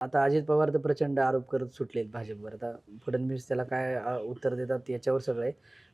आता अजित पवार तर प्रचंड आरोप करत सुटलेत भाजपवर. आता फडणवीस त्याला काय अ, उत्तर देतात याच्यावर सगळं आहे.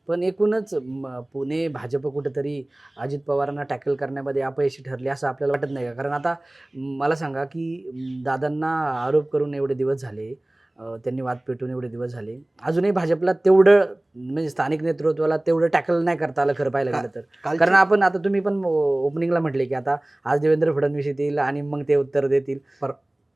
पण एकूणच म, पुणे भाजप कुठेतरी अजित पवारांना टॅकल करण्यामध्ये अपयशी ठरले असं आपल्याला वाटत नाही का? कारण आता म, मला सांगा की म, दादांना आरोप करून एवढे दिवस झाले अ, त्यांनी वाद पेटून एवढे दिवस झाले. अजूनही भाजपला तेवढं म्हणजे स्थानिक नेतृत्वाला तेवढं टॅकल नाही करता आलं खरं पाहायला गेलं तर. कालची- कारण आपण आता तुम्ही पण ओपनिंगला म्हटले की आता आज देवेंद्र फडणवीस येतील आणि मग ते उत्तर देतील.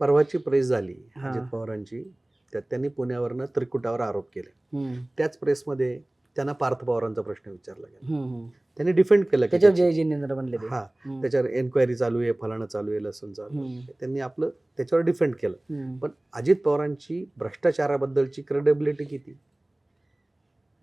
परवाची प्रेस झाली हा. अजित पवारांची त्यात त्यांनी पुण्यावरनं त्रिकुटावर आरोप केले. हम्म, त्याच प्रेसमध्ये त्यांना पार्थ पवारांचा प्रश्न विचारला गेला. हम्म, हम्म. त्यांनी डिफेंड केलं की त्याच्यावर त्याची- जय जिनेंद्र ते. हा. हम्म, त्याच्यावर एन्क्वायरी चालू आहे फलाणं चालू आहे लसूण चालू आहे. हम्म, त्यांनी आपलं त्याच्यावर डिफेंड केलं. हम्म, पण अजित पवारांची भ्रष्टाचाराबद्दलची क्रेडिबिलिटी किती?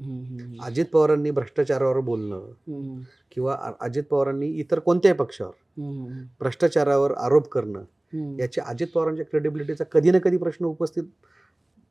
हम्म, हम्म, अजित पवारांनी भ्रष्टाचारावर बोलणं हम्म, किंवा अ- अजित पवारांनी इतर कोणत्याही पक्षावर हम्म, भ्रष्टाचारावर आरोप करणं याची अजित पवारांच्या क्रेडिबिलिटीचा कधी ना कधी प्रश्न उपस्थित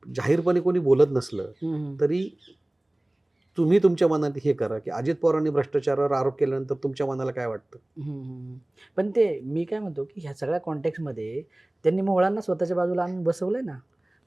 जाहीरपणे कोणी बोलत नसलं तरी तुम्ही तुमच्या मनात हे करा की अजित पवारांनी भ्रष्टाचारावर आरोप केल्यानंतर तुमच्या मनाला काय वाटतं. पण ते मी काय म्हणतो की ह्या सगळ्या कॉन्टॅक्टमध्ये त्यांनी मोहळांना स्वतःच्या बाजूला आणून बसवलंय ना.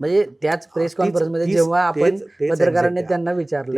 म्हणजे त्याच प्रेस कॉन्फरन्समध्ये तीच- जेव्हा आपण पत्रकारांनी. त्यांना विचारलं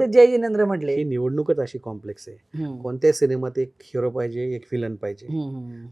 ते जय जिनेंद्र म्हटले. ही निवडणूकच अशी कॉम्प्लेक्स आहे. कोणत्याही सिनेमात एक हिरो पाहिजे एक विलन पाहिजे.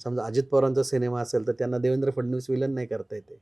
समजा अजित पवारांचा सिनेमा असेल तर त्यांना देवेंद्र फडणवीस विलन नाही करता येते.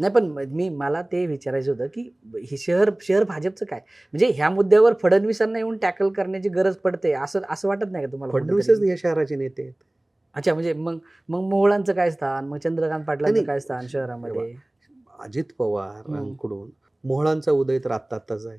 नाही पण म- मला ते विचारायचं होतं की हे शहर शहर भाजपचं काय? म्हणजे ह्या मुद्द्यावर फडणवीसांना येऊन टॅकल करण्याची गरज पडते असं असं वाटत नाही का तुम्हाला फडणवीसच? या शहराचे नेते आहेत. अच्छा म्हणजे मग मग मोहळांचं काय स्थान मग चंद्रकांत पाटलांचं काय स्थान शहरामध्ये अजित पवार हम्म. कडून मोहळांचा उदय तर आत्ता आत्ताच आहे.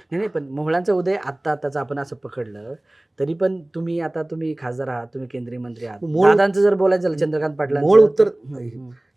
नाही नाही पण मोहळांचा उदय आत्ता आत्ताचा आपण असं पकडलं तरी पण तुम्ही आता तुम्ही खासदार आहात तुम्ही केंद्रीय मंत्री आहात दादांचं जर बोलायचं झालं चंद्रकांत पाटलांचं मूळ उत्तर-.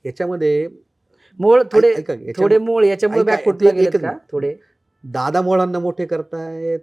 याच्यामध्ये मूळ थोडे थोडे मूळ याच्यामुळे. थोडे दादा मोहळांना मोठे करतायत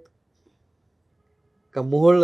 का मोहोळ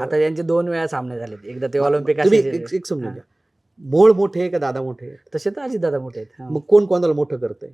आता यांचे दोन वेळा सामने झालेत एकदा ते ऑलिम्पिक. एक समजून. घ्या मोळ मोठे का दादा मोठे तसे तर अजित दादा मोठे आहेत. मग कोण कोणाला मोठं करतंय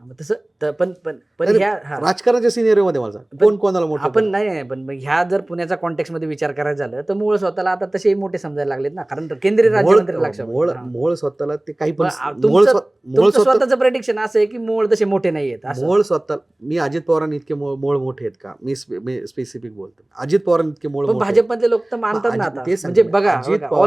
मग तसं त- पण पण पण नाही, ह्या हा. राजकारणाच्या सिनेरिओ मध्ये मला सांग. पण कोण कोणाला मोठं आपण नाही नाही पण मग ह्या जर पुण्याच्या कॉन्टेक्स्टमध्ये विचार करायचा झालं तर मूळ स्वतःला आता तसेही मोठे समजायला लागलेत ना कारण केंद्रीय? राज्यमंत्री मोळ- लक्षात मोळ हा. मोळ स्वतःला ते काही पण मग आ- मोळ तुमचं- स्व- मोळ तुमचं स्वतः स्वतःचं प्रेडिक्शन असं आहे की मूळ तसे मोठे नाहीयेत असं मोळ स्वतः मी अजित पवारांनी इतके मोळ मोळ मोठे आहेत का मी स्पेसिफिक बोलतो अजित पवारांनी इतके मोळ पण मोठे आहेत. भाजपमधले लोक तर मानतात ना अजित- आता तेच म्हणजे सांगतो मी. बघा अजित बघा, पवार-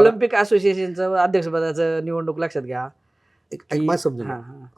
ऑलिम्पिक असोसिएशनचं अध्यक्षपदाचं निवडणूक लक्षात घ्या एक- माझं समजून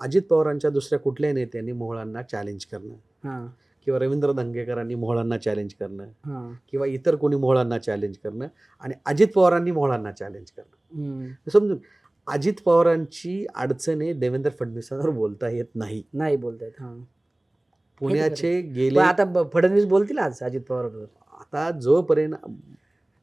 अजित पवारांच्या दुसऱ्या कुठल्याही नेत्यांनी मोहळांना चॅलेंज करणं. हा, किंवा रवींद्र धंगेकरांनी मोहळांना चॅलेंज करणं. हा. किंवा इतर कोणी मोहळांना चॅलेंज करणं. आणि अजित पवारांनी मोहळांना चॅलेंज करणं. समजून अजित पवारांची अडचण देवेंद्र फडणवीसांवर बोलता येत नाही. नाही बोलतायत हा. पुण्याचे गेले आता फडणवीस बोलतील आज अजित पवार बरोबर आता जोपर्यंत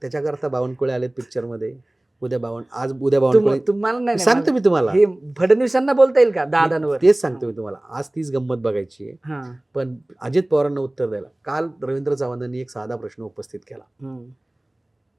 त्याच्याकरता बावनकुळे आलेत पिक्चरमध्ये. उद्या बावन आज उद्या बावनकुळे. तुम्हाला नाही सांगतो मी तुम्हाला. हे फडणवीसांना बोलता येईल का? दादांवर? तेच सांगतो मी तुम्हाला. आज तीच गंमत बघायची आहे. हा. पण अजित पवारांना उत्तर द्यायला. काल रवींद्र चव्हाणांनी एक साधा प्रश्न उपस्थित केला.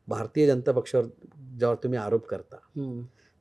भारतीय जनता पक्षावर ज्यावर तुम्ही आरोप करता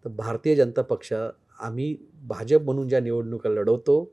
तर भारतीय जनता पक्ष आम्ही भाजप म्हणून ज्या निवडणुका लढवतो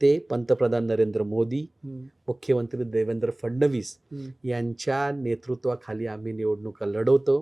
ते पंतप्रधान नरेंद्र मोदी मुख्यमंत्री देवेंद्र फडणवीस यांच्या नेतृत्वाखाली आम्ही निवडणुका लढवतो.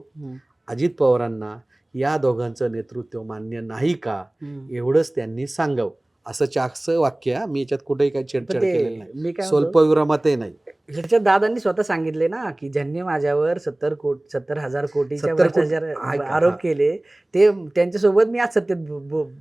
अजित पवारांना या दोघांचं नेतृत्व मान्य नाही का. एवढंच त्यांनी सांगावं. असं चाकसं वाक्य. मी याच्यात कुठेही काही छेडछाड केलेलं नाही. स्वल्पविरामातही नाही. ह्याच्यात दादांनी स्वतः सांगितले ना की ज्यांनी माझ्यावर सत्तर कोट सत्तर हजार कोटीच्या 70 कोटी- भ्रष्टाचार ऐका, आरोप. केले ते त्यांच्यासोबत मी आज सत्तेत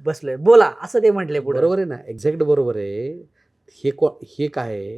बसलोय. बोला असं ते म्हटले पुढे. बरोबर आहे ना? एक्झॅक्ट बरोबर आहे. हे को हे काय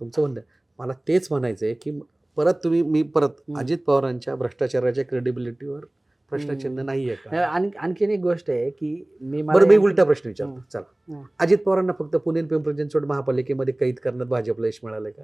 तुमचं म्हणणं. मला तेच म्हणायचं आहे की परत तुम्ही मी परत. अजित पवारांच्या भ्रष्टाचाराच्या क्रेडिबिलिटीवर प्रश्नचिन्ह का आणि आणखीन एक गोष्ट आहे की मी मला बरं मी उलटा प्रश्न विचारतो. चला. अजित पवारांना फक्त पुणे आणि पिंपरी चिंचवड महापालिकेमध्ये कैद करण्यात भाजपला यश मिळालंय का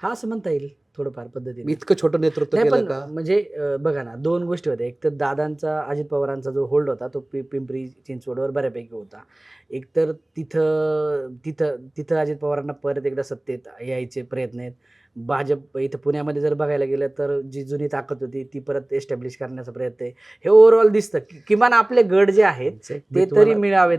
हा असं म्हणता येईल थोडंफार पद्धतीने इतकं छोटं नेतृत्व नाही केलं पण का म्हणजे अं, बघा ना दोन गोष्टी होत्या एक तर दादांचा अजित पवारांचा जो होल्ड होता तो पि- पिंपरी चिंचवडवर बऱ्यापैकी होता एक तर तिथं तिथं तिथं अजित पवारांना परत एकदा सत्तेत यायचे प्रयत्न आहेत भाजप इथं पुण्यामध्ये जर बघायला गेलं तर जी जुनी ताकद होती ती परत एस्टॅब्लिश करण्याचा प्रयत्न आहे हे ओव्हरऑल दिसतं कि- किमान आपले गड जे आहेत Exact. ते तरी तुम्हाला- मिळावेत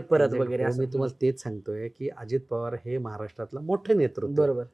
परत Exact. वगैरे हो, असं मी तुम्हाला तेच सांगतोय की अजित पवार हे महाराष्ट्रातलं मोठे नेतृत्व आहे. बरोबर.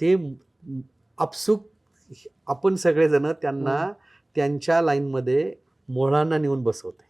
ते आपसुक आपण सगळेजण त्यांना त्यांच्या लाईनमध्ये मुळांना नेऊन बसवते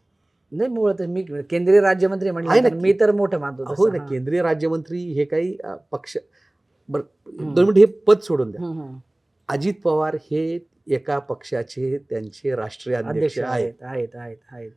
नाही मुळात मी केंद्रीय राज्यमंत्री तर मी तर मोठं मानतो हो. ना. केंद्रीय राज्यमंत्री हे काही पक्ष बर. दोन मिनिट हे पद सोडून द्या. अजित पवार हे एका पक्षाचे त्यांचे राष्ट्रीय अध्यक्ष आहेत आहेत आहेत आहेत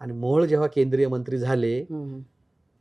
आणि मोहोळ जेव्हा केंद्रीय मंत्री झाले.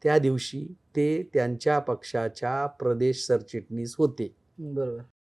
त्या दिवशी ते त्यांच्या पक्षाच्या प्रदेश सरचिटणीस होते बरोबर.